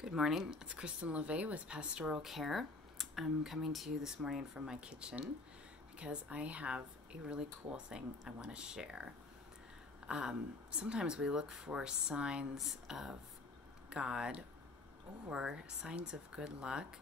Good morning. It's Kristin La Ve' with Pastoral Care. I'm coming to you this morning from my kitchen because I have a really cool thing I want to share. Um, sometimes we look for signs of God or signs of good luck.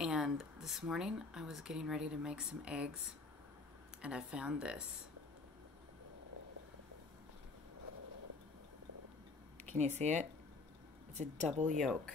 And this morning I was getting ready to make some eggs and I found this. Can you see it? It's a double yolk.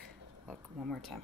Look, one more time.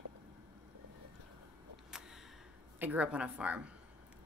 I grew up on a farm,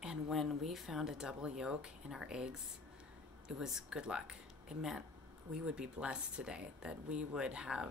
and when we found a double yolk in our eggs, it was good luck. It meant we would be blessed today, that we would have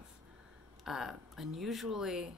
uh, unusually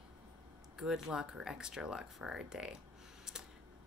good luck or extra luck for our day.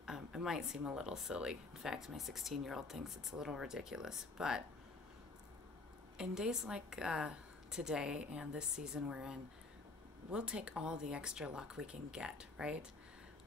Um, it might seem a little silly. In fact, my 16 year old thinks it's a little ridiculous. But in days like uh, today and this season we're in, we'll take all the extra luck we can get, right?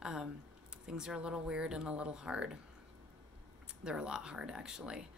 Um, things are a little weird and a little hard. They're a lot hard, actually.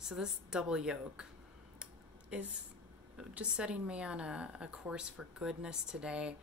So, this double yolk is just setting me on a, a course for goodness today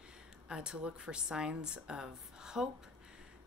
uh, to look for signs of hope,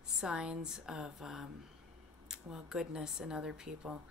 signs of, um, well, goodness in other people.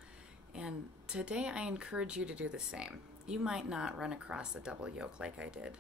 And today I encourage you to do the same. You might not run across a double yolk like I did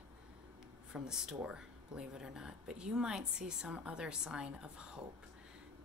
from the store, believe it or not, but you might see some other sign of hope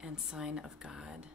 and sign of God.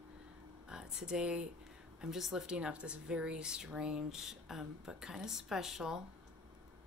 Uh, today, I'm just lifting up this very strange um, but kind of special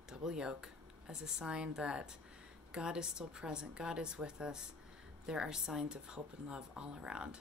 double yolk as a sign that God is still present, God is with us. There are signs of hope and love all around.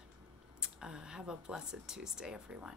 Uh, have a blessed Tuesday, everyone.